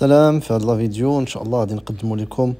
السلام في هذا الفيديو. إن شاء الله غادي نقدم لكم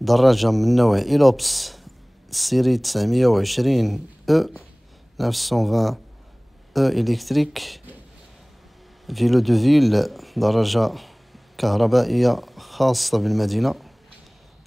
دراجة من نوع إيلوبس série 920 أو 920 أو électrique. vélo de ville دراجة كهربائية خاصة بالمدينة.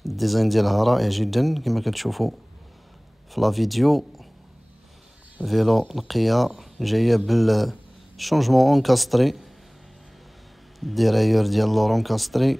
ال design ديالها رائع جدا كما كتشوفوا في la vidéo. vélo نقية جاية بال changement encastré الدراير ديال لورون كاستري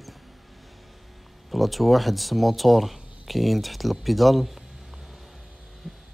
بلاطو واحد موتور كاين تحت البيدال.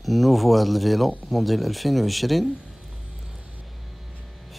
نوفو هاد الفيلو موديل ألفين وعشرين.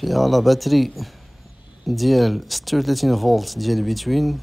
فيها لا باتري ديال ستة وثلاثين فولت ديال بيتوين.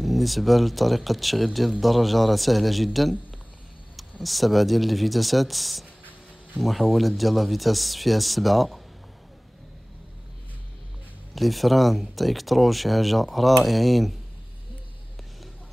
بالنسبة لطريقة التشغيل ديال الدراجة راه سهلة جدا. السبعة ديال الفيتاسات المحولات ديال لا فيتاس فيها السبعة. les freins تاع électro شي حاجة رائعين.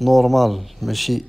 normal ماشي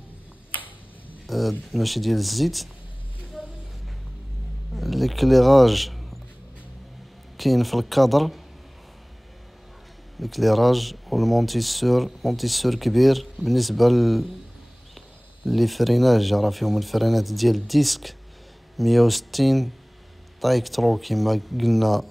آه ماشي ديال الزيت. l'éclairage كاين في ال cadre. l'éclairage و l'amortisseur amortisseur كبير. بالنسبة لي freinage راه فيهم الفرينات ديال ال disque. مية وستين تاع électro كيما قلنا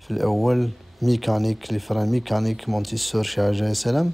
في الأول. mécanique les freins mécanique amortisseur شي حاجة يا سلام.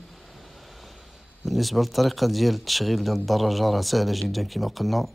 بالنسبة للطريقة ديال التشغيل ديال الدراجة راه سهلة جدا كما قلنا.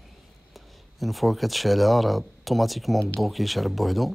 une fois كتشعلها راه automatiquement الضو كيشعل بوحدو.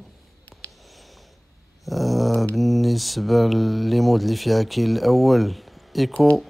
آه بالنسبة les modes اللي فيها كاين الأول eco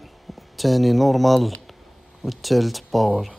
الثاني normal والثالث power.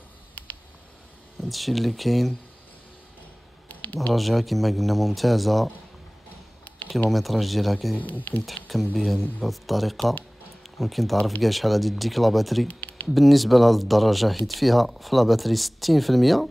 هادشي اللي كاين. دراجه كما قلنا ممتازة. ال kilométrage ديالها ممكن تحكم بها بهذه الطريقة. ممكن تعرف كاع شحال غادي ديك la batterie. بالنسبة لهاد الدراجه حيت فيها في la batterie ستين في المية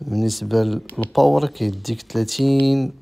بالنسبة لل power كيديك تلاتين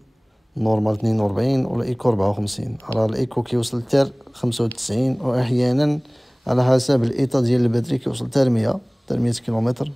normal اثنين وربعين ولا eco ربعة وخمسين. راه ال eco كيوصل حتى خمسة وتسعين وأحيانا على حسب ال état ديال ال batterie كيوصل حتى لمية حتى لمية كيلومتر.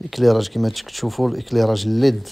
ال éclairage كما تشوفوا ال éclairage ال LED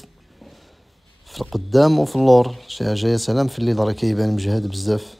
في القدام وفي اللور. شي حاجة يا سلام في الليل راه كيبان مجهد بزاف.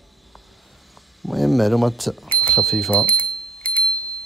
المهم معلومات خفيفة.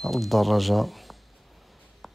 على الدراجة؟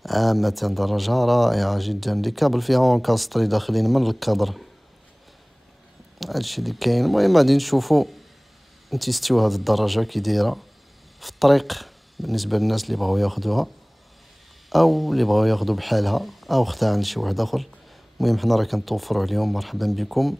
عامة دراجة رائعة جدا. les câbles فيها encastrés داخلين من الكادر. هادشي اللي كاين. المهم غادي نشوفو نتيستيو هاد الدراجة كي دايرة. في الطريق بالنسبة للناس اللي بغاو ياخدوها أو اللي بغاو ياخدو بحالها أو اختها عند شي واحد آخر. المهم حنا راه كنتوفروا عليهم مرحبا بكم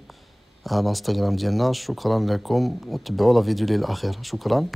على الانستغرام ديالنا. شكرا لكم وتبعوا la vidéo للأخير. شكرا.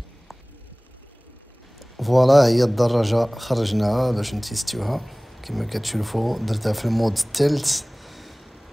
voilà هي الدراجة خرجناها باش نتيستيوها. كما كتشوفوا درتها في ال mode الثالث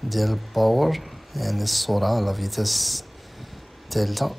ديال ال power يعني السرعه la vitesse الثالثه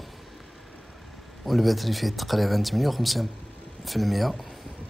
وال batterie فيه تقريبا 58 في المية.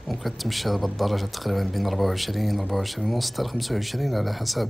وكتمشى بالدرجة تقريبا بين ربعة وعشرين ربعة وعشرين ونص حتى لخمسة وعشرين على حسب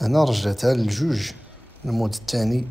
هنا رجعتها للجوج ال mode الثاني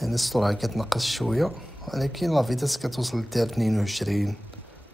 يعني السرعة كتنقص شوية ولكن la vitesse كتوصل حتى اثنين وعشرين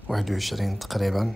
واحد وعشرين تقريبا.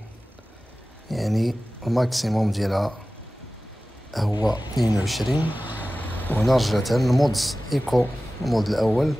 يعني ال maximum ديالها هو اثنين وعشرين وهنا رجعتها لل mode eco ال mode الأول.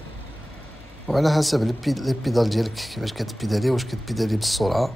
وعلى حسب les pédales ديالك كيفاش كتبيدالي واش كتبيدالي بالسرعة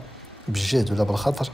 بالجهد ولا بالخاطر.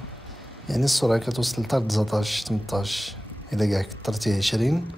يعني السرعة كتوصل حتى 19 18 الا كاع كثرتي عشرين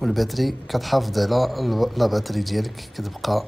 وال batterie كتحافظ على la batterie ديالك كتبقى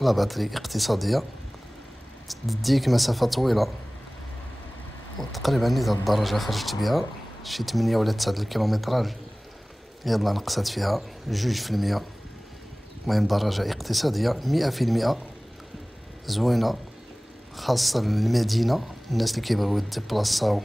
la batterie اقتصادية. تديك مسافة طويلة. تقريبا نيت هاد الدرجة خرجت بها شي 8 ولا 9 الكيلومتراج يلا نقصت فيها جوج في المية. المهم درجة اقتصادية مئة في المئة. زوينة خاصة للمدينة الناس اللي كيبغيو يديبلاصاو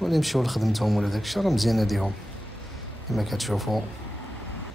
ولا يمشيو لخدمتهم ولا داكشي راه مزيانه ليهم كما كتشوفوا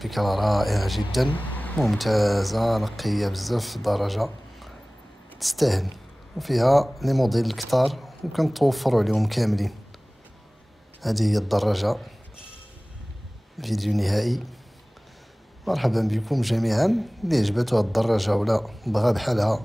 بيكالا رائعه جدا ممتازة نقية بزاف درجه تستاهل. وفيها لي موديل الكتار وكنتوفروا عليهم كاملين. هذه هي الدراجه فيديو نهائي. مرحبا بكم جميعا. اللي عجبتو هاد الدراجه ولا بغا بحالها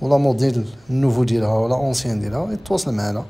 ولا موديل النوفو ديالها ولا أونسيان ديالها يتواصل معنا.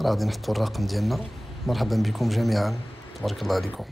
راه غادي نحطو الرقم ديالنا. مرحبا بكم جميعا. تبارك الله عليكم.